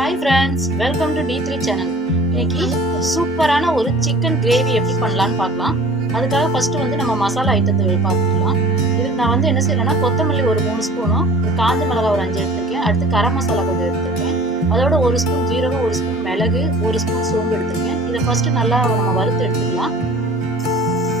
Hi friends welcome to D three channel இன்னைக்கு சூப்பரான ஒரு சிக்கன் கிரேவி எப்படி பண்ணலான்னு பார்க்கலாம். அதுக்காக ஃபர்ஸ்ட் வந்து நம்ம மசாலா ஐட்டத்தை பார்த்துக்கலாம். இதுக்கு நான் வந்து என்ன செய்யறேன்னா கொத்தமல்லி ஒரு மூணு ஸ்பூனும் காஞ்ச மிளகாய் ஒரு அஞ்சு எடுத்திருக்கேன். அடுத்து கரம் மசாலா கொஞ்சம் எடுத்திருக்கேன். அதோட ஒரு ஸ்பூன் ஜீரகம் ஒரு ஸ்பூன் மிளகு ஒரு ஸ்பூன் சோம்பு எடுத்திருக்கேன். இதை ஃபர்ஸ்ட் நல்லா நம்ம வறுத்து எடுத்துக்கலாம்.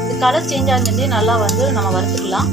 இது கலர் சேஞ்ச் ஆகுதுலேயே நல்லா வந்து நம்ம வறுத்துக்கலாம்.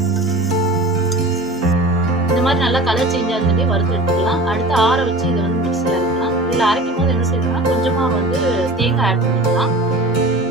இந்த மாதிரி நல்லா கலர் சேஞ்ச் ஆகுதுலேயே வறுத்து எடுத்துக்கலாம். அடுத்து ஆற வச்சு இதை வந்து மிக்ஸில் அரைக்கலாம் இதில் அரைக்கும் போது என்ன செய்யணும்னா கொஞ்சமாக வந்து தேங்காய் ஆட் பண்ணிக்கலாம்.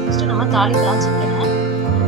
ஃபஸ்ட்டு நம்ம தாளிக்கலாம் சிக்கனை.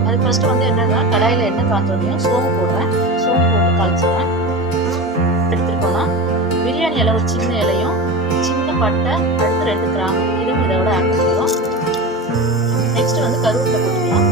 அதுக்கு ஃபஸ்ட்டு வந்து என்னன்னா கடாயில் எண்ணெய் காஞ்சோடனையும் சோம்பு போடுறேன். சோம்பு போட்டு காய்ச்சிடுறேன் எடுத்துருக்கோம்னா பிரியாணி இலை ஒரு சின்ன இலையும் சின்ன பட்டை அடுத்து ரெண்டு கிராம் இதுவும் இதோட ஆட் பண்ணிக்கலாம் நெக்ஸ்ட் வந்து கருவேப்பிலை போட்டுக்கலாம்.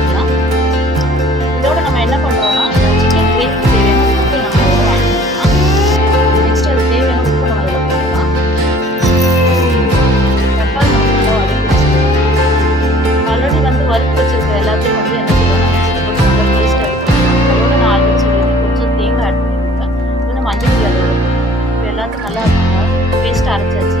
सारथ्य